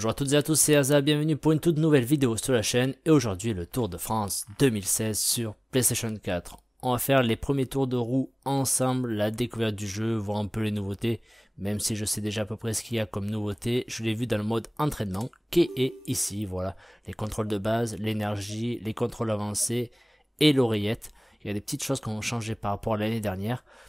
Bonjour à toutes et à tous, c'est Aza, bienvenue pour une toute nouvelle vidéo sur la chaîne et aujourd'hui le Tour de France 2016 sur PlayStation 4. On va faire les premiers tours de roue ensemble, la découverte du jeu, voir un peu les nouveautés, même si je sais déjà à peu près ce qu'il y a comme nouveauté, je l'ai vu dans le mode entraînement qui est ici, voilà, les contrôles de base, l'énergie, les contrôles avancés et l'oreillette. Il y a des petites choses qui ont changé par rapport à l'année dernière,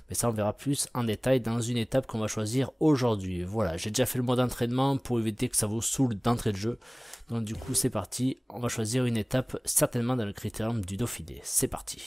mais ça on verra plus en détail dans une étape qu'on va choisir aujourd'hui. Voilà, j'ai déjà fait le mode entraînement pour éviter que ça vous saoule d'entrée de jeu. Donc du coup c'est parti, on va choisir une étape certainement dans le critérium du Dauphiné. C'est parti.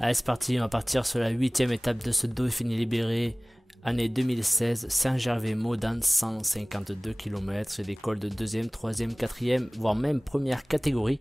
Allez c'est parti, on va partir sur la huitième étape de ce Dauphiné libéré. Année 2016, Saint-Gervais-Modan, 152 km, c'est des cols de deuxième, troisième, quatrième, voire même première catégorie.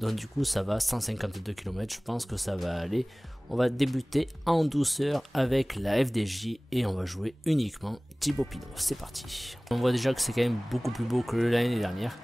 Donc du coup ça va 152 km, je pense que ça va aller. On va débuter en douceur avec la FDJ et on va jouer uniquement Thibaut Pinot. C'est parti. On voit déjà que c'est quand même beaucoup plus beau que l'année dernière.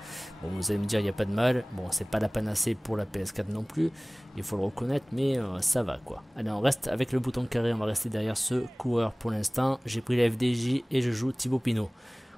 Bon vous allez me dire il n'y a pas de mal. Bon c'est pas la panacée pour la PS4 non plus. Il faut le reconnaître mais euh, ça va quoi. Allez on reste avec le bouton carré. On va rester derrière ce coureur pour l'instant. J'ai pris la FDJ et je joue Thibaut Pinot.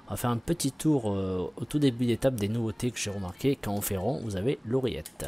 On va faire un petit tour euh, au tout début d'étape des nouveautés que j'ai remarqué. Quand on fait rond, vous avez l'oreillette.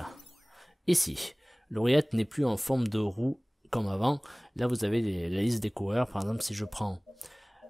Ici, l'oreillette n'est plus en forme de roue comme avant. Là, vous avez la liste des coureurs. Par exemple, si je prends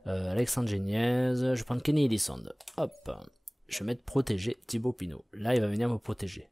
euh, Alexandre Geniez, je prends Kenny Ellison. Hop, je vais mettre protéger Thibaut Pinot. Là, il va venir me protéger.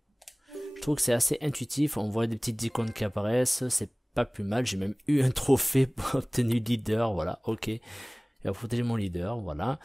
Je trouve que c'est assez intuitif. On voit des petites icônes qui apparaissent. C'est pas plus mal. J'ai même eu un trophée pour obtenir leader. Voilà, ok. Il va protéger mon leader, voilà.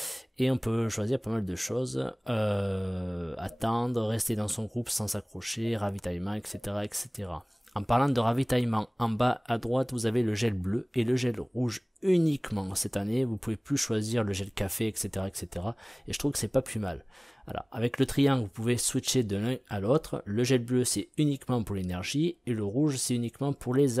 Et on peut choisir pas mal de choses. Euh, attendre, rester dans son groupe sans s'accrocher, ravitaillement, etc., etc. En parlant de ravitaillement, en bas à droite, vous avez le gel bleu et le gel rouge uniquement cette année. Vous pouvez plus choisir le gel café, etc., etc. Et je trouve que c'est pas plus mal. Alors, avec le triangle, vous pouvez switcher de l'un à l'autre. Le gel bleu, c'est uniquement pour l'énergie et le rouge, c'est uniquement pour les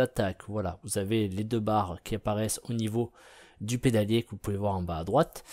attaques. Voilà, vous avez les deux barres qui apparaissent au niveau du pédalier que vous pouvez voir en bas à droite.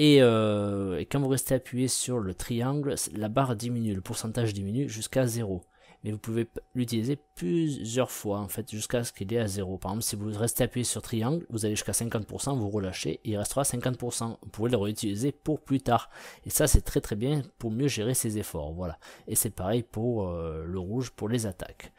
Euh, et, quand vous restez appuyé sur le triangle, la barre diminue, le pourcentage diminue jusqu'à 0. Mais vous pouvez l'utiliser plusieurs fois en fait jusqu'à ce qu'il est à 0. Par exemple, si vous restez appuyé sur triangle, vous allez jusqu'à 50%, vous relâchez, il restera 50%. Vous pouvez le réutiliser pour plus tard. Et ça, c'est très très bien pour mieux gérer ses efforts. Voilà. Et c'est pareil pour euh, le rouge pour les attaques.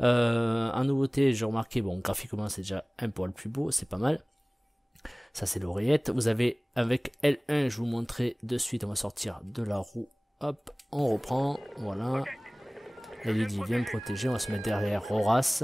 Euh, en nouveauté, j'ai remarqué, bon, graphiquement c'est déjà un poil plus beau, c'est pas mal. Ça, c'est l'oreillette. Vous avez avec L1, je vous montrer de suite. On va sortir de la roue. Hop, on reprend. Voilà. Elle lui dit, viens me protéger. On va se mettre derrière Horace.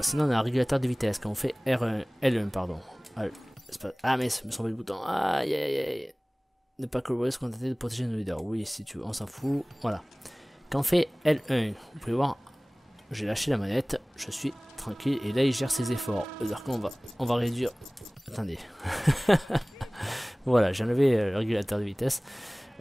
sinon, on a un régulateur de vitesse. Quand on fait R1, L1, pardon. Ah, mais ça me semble le bouton. Aïe, aïe, aïe. Ne pas collaborer, se contenter de protéger nos leaders. Oui, si tu veux, on s'en fout. Voilà. Quand on fait L1, vous pouvez voir, j'ai lâché la manette. Je suis tranquille. Et là, il gère ses efforts. C'est-à-dire qu'on va, on va réduire... Attendez. voilà, j'ai enlevé euh, le régulateur de vitesse.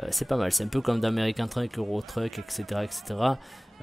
Euh, c'est pas mal. C'est un peu comme d'American Truck, Euro Truck, etc. etc.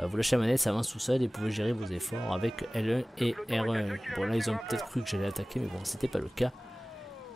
Euh, vous lâchez la manette, ça avance tout seul et vous pouvez gérer vos efforts avec L1 et R1. Bon, là, ils ont peut-être cru que j'allais attaquer, mais bon, c'était pas le cas.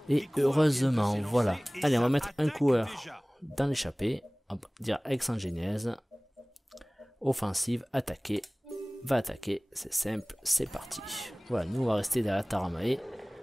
Et heureusement, voilà. Allez, on va mettre un coureur dans l'échappée. On va dire Genèse. Offensive, attaquer va attaquer. C'est simple, c'est parti. Voilà, nous on va rester derrière Taramae.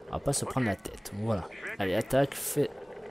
On va pas se prendre la tête. Voilà. Allez, attaque, fais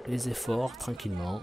les efforts tranquillement.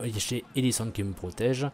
J'ai Ellison qui me protège.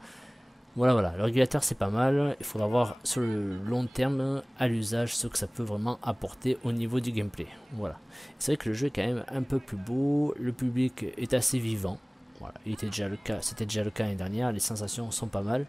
Voilà, voilà. Le régulateur c'est pas mal. Il faudra voir sur le long terme à l'usage ce que ça peut vraiment apporter au niveau du gameplay. Voilà. C'est vrai que le jeu est quand même un peu plus beau. Le public est assez vivant. Voilà. C'était déjà le cas l'année dernière. Les sensations sont pas mal.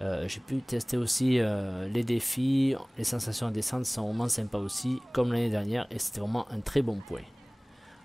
Euh, j'ai pu tester aussi euh, les défis, les sensations à descente sont vraiment sympas aussi, comme l'année dernière, et c'était vraiment un très bon point.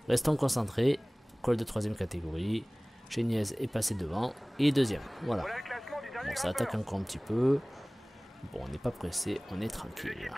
Restons concentrés, col de troisième catégorie, Geniez est passé devant, et deuxième, voilà. Bon, ça attaque encore un petit peu. Bon, on n'est pas pressé, on est tranquille.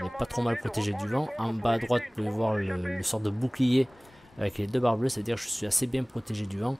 On n'est pas trop mal protégé du vent. En bas à droite, vous pouvez voir le, le sort de bouclier avec les deux barres bleues, c'est-à-dire que je suis assez bien protégé du vent.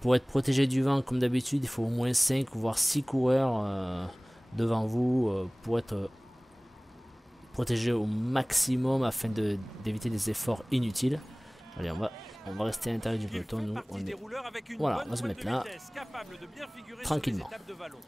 Pour être protégé du vent, comme d'habitude, il faut au moins 5 voire 6 coureurs euh, devant vous euh, pour être euh, protégé au maximum afin d'éviter des efforts inutiles. Allez, on va, on va rester à l'intérieur du peloton. Nous, on est... Voilà, on va se mettre là, tranquillement.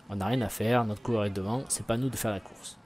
On n'a rien à faire, notre coureur est devant, c'est pas nous de faire la course.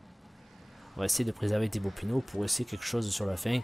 On va essayer de préserver Thibaut Pinot pour essayer quelque chose sur la fin.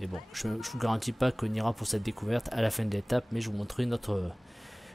Mais bon, je ne vous garantis pas qu'on ira pour cette découverte à la fin de l'étape, mais je vous montrerai une autre,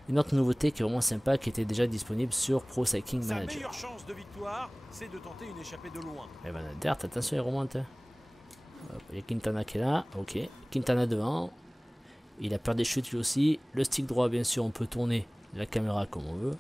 une autre nouveauté qui est vraiment sympa, qui était déjà disponible sur Pro Cycling Manager. Sa meilleure chance de victoire, c'est de tenter une échappée de loin. Et Van Aert, attention, il remonte. Il y a Quintana qui est là, ok. Quintana devant. Il a peur des chutes lui aussi. Le stick droit, bien sûr, on peut tourner la caméra comme on veut.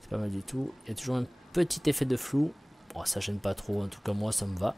C'est pas mal du tout. Il y a toujours un petit effet de flou. Bon, ça gêne pas trop, en tout cas moi ça me va.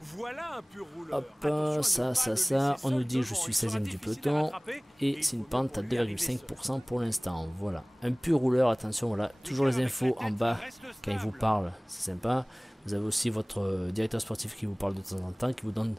Voilà un pur rouleur. Hop, ça, ça, ça. On nous dit que je suis 16ème du peloton. Et c'est une pente à 2,5% pour l'instant. Voilà. Un pur rouleur, attention, voilà. Toujours les infos en bas quand il vous parle. C'est sympa. Vous avez aussi votre euh, directeur sportif qui vous parle de temps en temps, qui vous donne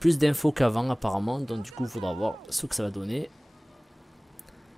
plus d'infos qu'avant apparemment. Donc du coup, il faudra voir ce que ça va donner.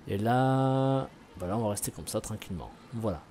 Et là, voilà, on va rester comme ça tranquillement. Voilà.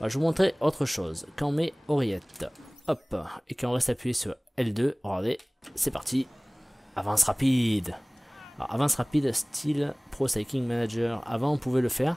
je vais vous montrer autre chose. Quand on met oreillette, hop, et quand on reste appuyé sur L2, regardez, c'est parti. Avance rapide. avance rapide, style Pro Cycling Manager. Avant, on pouvait le faire,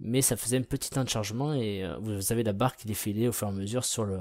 mais ça faisait un petit temps de chargement et euh, vous avez la barre qui défilait au fur et à mesure sur le,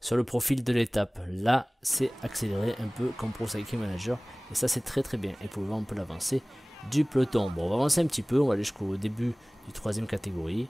sur le profil de l'étape. Là, c'est accéléré un peu comme Pro Cycling Manager et ça, c'est très très bien. Et pour voir, on peut l'avancer du peloton. Bon, on va avancer un petit peu, on va aller jusqu'au début du troisième catégorie.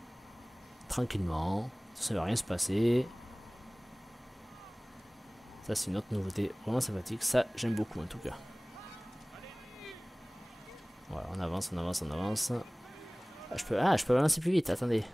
Tranquillement, ça ne va rien se passer. Ça, c'est une autre nouveauté vraiment sympathique. Ça, j'aime beaucoup en tout cas. Voilà, on avance, on avance, on avance. Ah, je peux, ah, je peux avancer plus vite, attendez.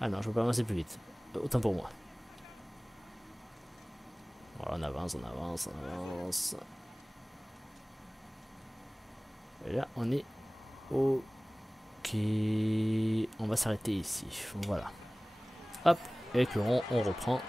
Ah non, je peux pas avancer plus vite. Autant pour moi. Voilà, on avance, on avance, on avance. Et là, on est ok. On va s'arrêter ici. Voilà. Hop, avec le rond, on reprend.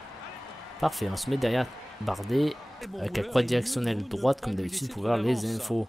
Parfait, on se met derrière Bardé avec la croix directionnelle droite comme d'habitude pour voir les infos.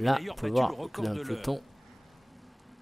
Là, on peut voir dans le peloton,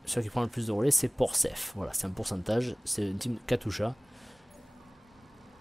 celui qui prend le plus de relais, c'est Porcef. Voilà, c'est un pourcentage, c'est un team Katusha.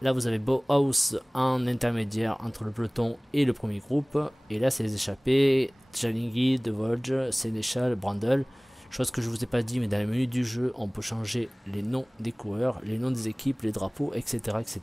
Là, vous avez Bauhaus en intermédiaire entre le peloton et le premier groupe. Et là, c'est les échappés. Jalingui, De Volge, Sénéchal, Brandel. Chose que je vous ai pas dit, mais dans le menu du jeu, on peut changer les noms des coureurs, les noms des équipes, les drapeaux, etc. etc.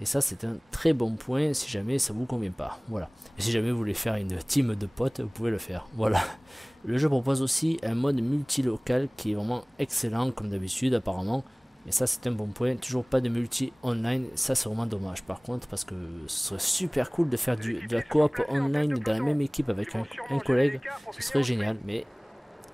Et ça, c'est un très bon point si jamais ça vous convient pas. Voilà. Et si jamais vous voulez faire une team de potes, vous pouvez le faire. Voilà. Le jeu propose aussi un mode multilocal qui est vraiment excellent, comme d'habitude, apparemment. Et ça, c'est un bon point. Toujours pas de multi online. Ça, c'est vraiment dommage, par contre, parce que ce serait super cool de faire du, de la coop online dans la même équipe avec un, un collègue. Ce serait génial, mais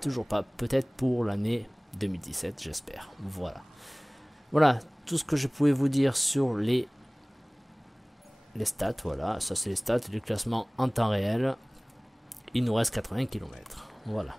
Toujours pas. Peut-être pour l'année 2017, j'espère. Voilà. Voilà, tout ce que je pouvais vous dire sur les, les stats. Voilà, ça c'est les stats du classement en temps réel. Il nous reste 80 km. Voilà.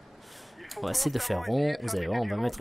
On va essayer de faire rond. Vous allez voir, on va mettre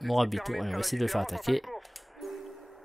Morabito. on va essayer de le faire attaquer.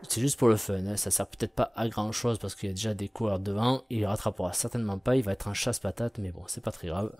C'est juste pour le fun, hein. ça sert peut-être pas à grand chose parce qu'il y a déjà des coureurs devant. Il rattrapera certainement pas, il va être en chasse-patate, mais bon, c'est pas très grave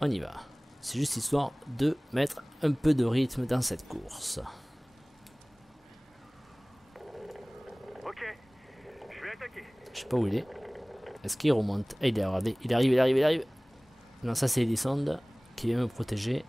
on y va. C'est juste histoire de mettre un peu de rythme dans cette course. Ok, je vais attaquer. Je sais pas où il est. Est-ce qu'il remonte? Ah, il est, regardez, il arrive, il arrive, il arrive. Non, ça c'est Elisande qui vient me protéger.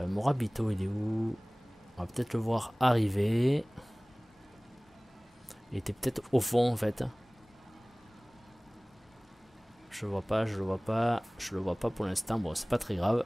Euh, Morabito, il est où? On va peut-être le voir arriver. Il était peut-être au fond en fait. Je le vois pas, je le vois pas, je le vois pas pour l'instant. Bon, c'est pas très grave.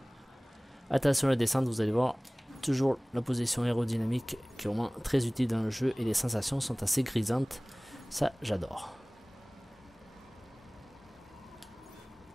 Attention à la descente, vous allez voir toujours la position aérodynamique qui est vraiment très utile dans le jeu et les sensations sont assez grisantes. Ça, j'adore.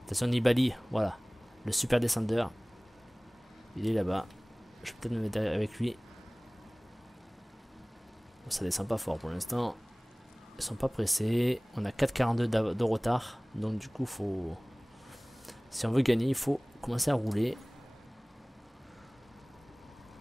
Attention Nibali, voilà, le super descendeur. Il est là-bas. Je vais peut-être me mettre avec lui. Bon, ça descend pas fort pour l'instant. Ils sont pas pressés. On a 4,42 de retard. Donc du coup, faut... Si on veut gagner, il faut commencer à rouler.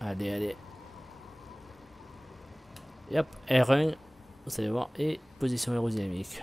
Allez, allez. Et hop, R1. Vous allez voir. Et position aérodynamique.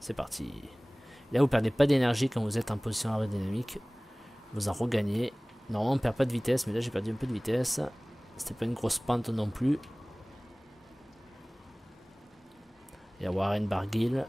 C'est parti. Là, vous perdez pas d'énergie quand vous êtes en position aérodynamique. Vous en regagnez. Normalement, on perd pas de vitesse, mais là, j'ai perdu un peu de vitesse. C'était pas une grosse pente non plus. Il y a Warren Barguil.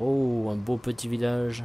Oh, un beau petit village.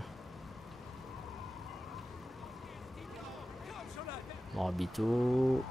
Morbito.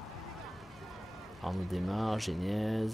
Arnaud démarre, Géniez.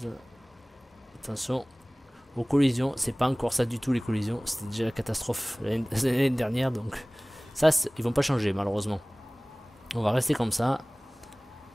Attention aux collisions. C'est pas encore ça du tout les collisions. C'était déjà la catastrophe l'année dernière. Donc ça, ils vont pas changer malheureusement. On va rester comme ça.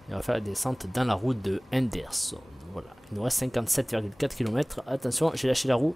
Et on va faire la descente dans la route de Henderson. Voilà. Il nous reste 57,4 km. Attention, j'ai lâché la roue.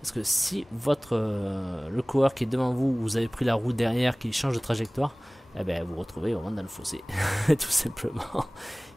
Parce que si votre euh, le coureur qui est devant vous, vous avez pris la roue derrière qui change de trajectoire, eh ben, vous retrouvez vraiment dans le fossé. Tout simplement.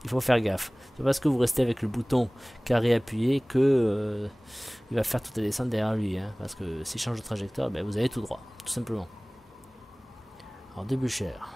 Il faut faire gaffe. C'est parce que vous restez avec le bouton carré appuyé que euh, il va faire toute la descente derrière lui. Hein. parce que s'il change de trajectoire, ben, vous allez tout droit. Tout simplement. Alors, début cher.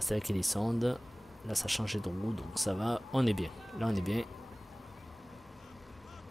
C'est avec les sondes. Là, ça a changé de roue, donc ça va. On est bien. Là, on est bien.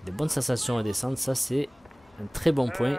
Des bonnes sensations à descendre, ça, c'est un très bon point.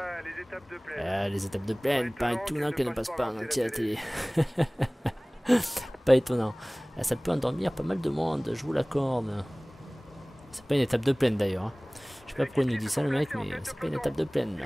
Ah, les étapes de plaine, pas étonnant qu'elle ne passe pas en entier à la télé. pas étonnant. Ah, ça peut endormir pas mal de monde, je vous l'accorde. C'est pas une étape de plaine d'ailleurs. Hein. Je sais pas pourquoi il nous dit ça le mec, mais c'est pas une étape de plaine.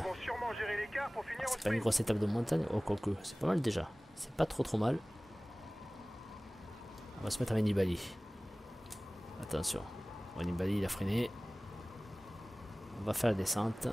c'est pas une grosse étape de montagne. Oh, quoique, c'est pas mal déjà. C'est pas trop trop mal. On va se mettre à Nibali. Attention. Nibali, il a freiné. On va faire la descente.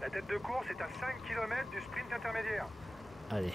La tête de course est à 5 km du sprint intermédiaire. Allez.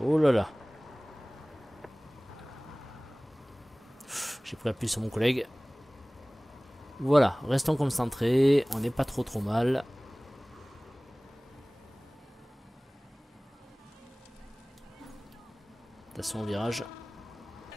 Oh là là. J'ai pris appui sur mon collègue. Voilà, restons concentrés. On n'est pas trop trop mal. Attention au virage.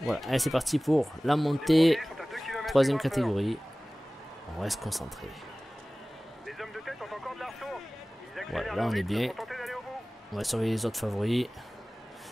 Voilà, allez c'est parti pour la montée. Troisième catégorie. On reste concentré. Voilà, là on est bien. On va surveiller les autres favoris.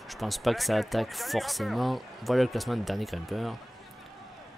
Je pense pas que ça attaque forcément. Voilà le classement du dernier grimpeur.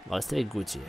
On va rester avec Gauthier.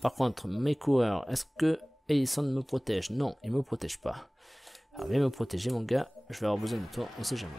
Par contre, mes coureurs, est-ce que Ellison me protège? Non, il me protège pas. Alors viens me protéger mon gars, je vais avoir besoin de toi, on sait jamais.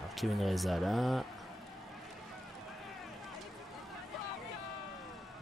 Alors Kevin Reza là.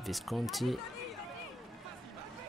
Visconti.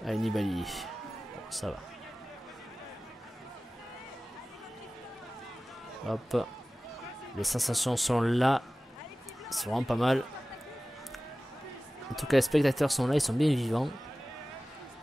Allez, Nibali. Bon, ça va. Hop. Les sensations sont là. C'est vraiment pas mal. En tout cas, les spectateurs sont là, ils sont bien vivants.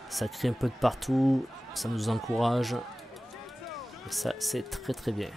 Ça crée un peu de partout. Ça nous encourage. Et ça, c'est très très bien.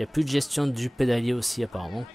Il n'y a plus de gestion du pédalier aussi apparemment.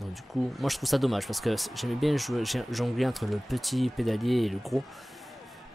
Donc du coup, moi je trouve ça dommage parce que j'aimais bien jouer, jongler entre le petit pédalier et le gros.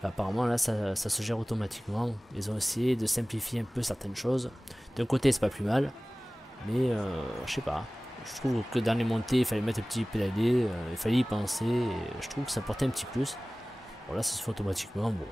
Bah, apparemment là ça, se gère automatiquement. Ils ont essayé de simplifier un peu certaines choses. D'un côté c'est pas plus mal, mais euh, je sais pas. Je trouve que dans les montées il fallait mettre un petit pédalier, euh, il fallait y penser. Et je trouve que ça portait un petit plus. Bon là ça se fait automatiquement, bon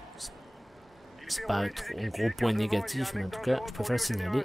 c'est pas un, gros point négatif, mais en tout cas je préfère le signaler.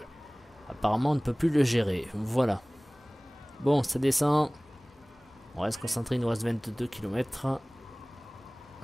Apparemment on ne peut plus le gérer, voilà. Bon, ça descend. On reste concentré, il nous reste 22 km.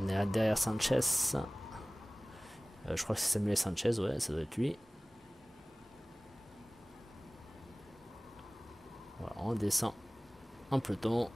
On est derrière Sanchez. Euh, je crois que c'est Samuel Sanchez, ouais, ça doit être lui. Voilà, on descend en peloton.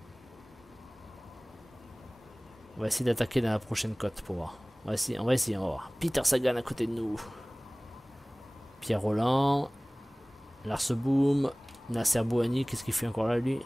On va essayer d'attaquer dans la prochaine côte pour voir. On va essayer, on va essayer, on va voir. Peter Sagan à côté de nous. Pierre Roland. Lars Boom. Nasser Bouhani, qu'est-ce qu'il fait encore là lui?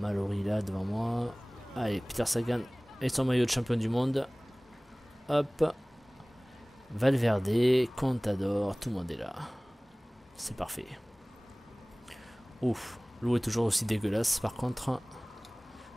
Mallory là devant moi. Allez, Peter Sagan et son maillot de champion du monde. Hop. Valverde, Contador, tout le monde est là. C'est parfait. Ouf, l'eau est toujours aussi dégueulasse par contre.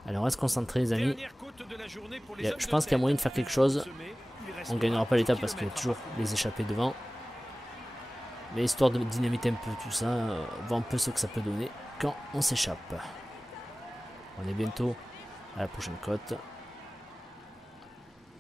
Allez, on reste concentré les amis. je pense qu'il y a moyen de faire quelque chose. On gagnera pas l'étape parce qu'il y a toujours les échappés devant. Mais histoire de dynamiter un peu tout ça, euh, voir un peu ce que ça peut donner quand on s'échappe. On est bientôt à la prochaine côte.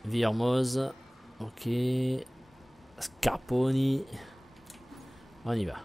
Villermoz. Ok. Scarponi. On y va.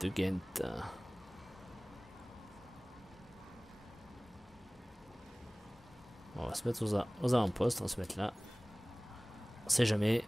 De Ghent. On va se mettre aux, aux avant-postes, on va se mettre là. On ne sait jamais.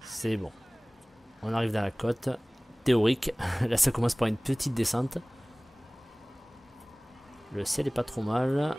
C'est bon. On arrive dans la côte. Théorique. Là, ça commence par une petite descente. Le ciel est pas trop mal.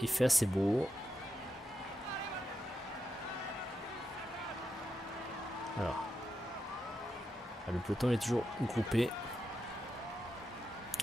Il fait assez beau. Alors. Ah, le peloton est toujours groupé.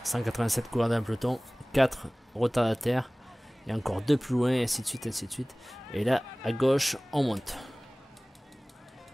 187 coureurs d'un peloton. 4 retardataires. Et encore deux plus loin, ainsi de suite, ainsi de suite. Et là, à gauche, on monte.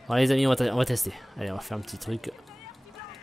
Voilà les amis, on va, on va tester. Allez, on va faire un petit truc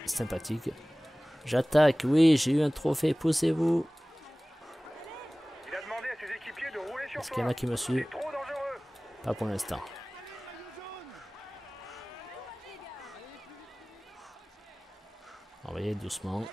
sympathique. J'attaque, oui, j'ai eu un trophée, poussez-vous. Est-ce qu'il y en a qui me suivent. Pas pour l'instant. On va y aller doucement.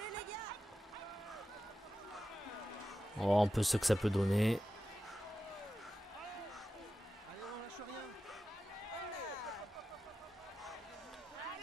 On va voir un peu ce que ça peut donner.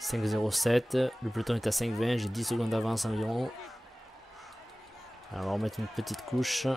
« 5.07, le peloton est à 5.20, j'ai 10 secondes d'avance environ. Alors, on va remettre une petite couche. Et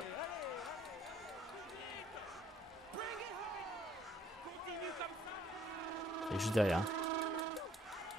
juste derrière.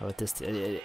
On va tester. Allez, allez.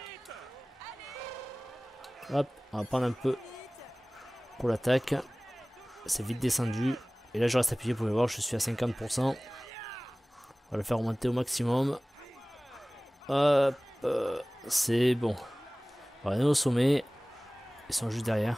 Hop, on va prendre un peu pour l'attaque. C'est vite descendu. Et là, je reste appuyé. Vous pouvez voir, je suis à 50%. On va le faire remonter au maximum. Hop, euh, c'est bon. On aller au sommet. Ils sont juste derrière.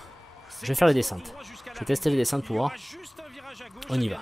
Je vais faire les descentes. Je vais tester les descentes pour voir. On y va.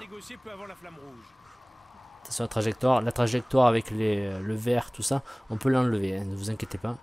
Attention à la trajectoire. La trajectoire avec les, le vert, tout ça, on peut l'enlever, hein, ne vous inquiétez pas.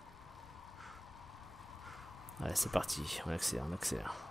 Allez, c'est parti. On accélère, on accélère.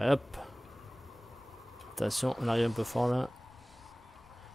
Hop. Attention, on arrive un peu fort là.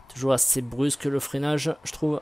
Toujours assez brusque le freinage, je trouve.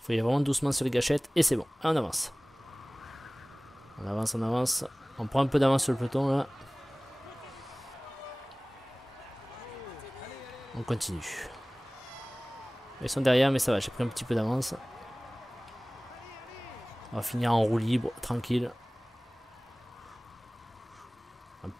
Faut y aller vraiment doucement sur les gâchettes et c'est bon. on avance. On avance, on avance. On prend un peu d'avance sur le peloton là. On continue. Ils sont derrière mais ça va, j'ai pris un petit peu d'avance. On va finir en roue libre, tranquille.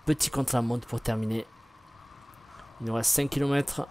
Petit contre-la-montre pour terminer. Il nous reste 5 km.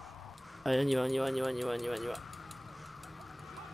Allez, on y va, on y va, on y va, on y va, on y va. On, y va.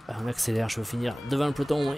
Allez, on accélère, je veux finir devant le peloton, oui.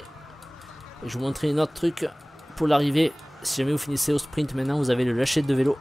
Et je vous montrer un autre truc pour l'arrivée. Si jamais vous finissez au sprint maintenant, vous avez le lâcher de vélo.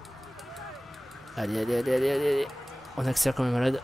Allez, allez, allez, allez, allez, allez. On accélère comme un malade.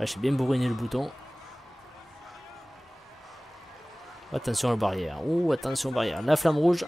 J'ai bien bourriné le bouton. Attention à la barrière. Ouh, attention barrière. La flamme rouge.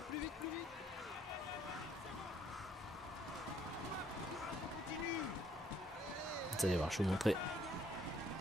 Vous allez voir, je vais vous montrer.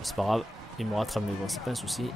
C'est pas grave, il me rattrape, mais bon, c'est pas un souci.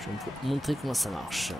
Je vais vous montrer comment ça marche.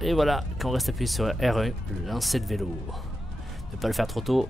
Et voilà, quand on reste appuyé sur R1, le lancer de vélo. Ne pas le faire trop tôt,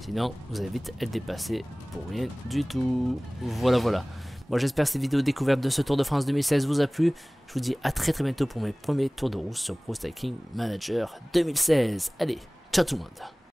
sinon vous allez vite être dépassé pour rien du tout. Voilà, voilà. Moi j'espère que cette vidéo découverte de ce Tour de France 2016 vous a plu. Je vous dis à très très bientôt pour mes premiers tours de roue sur Pro Styling Manager 2016. Allez, ciao tout le monde